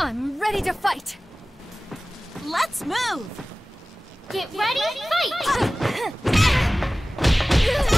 I'm ready to fight! Let's move! Get ready, fight! Get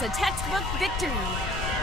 Was a textbook victory.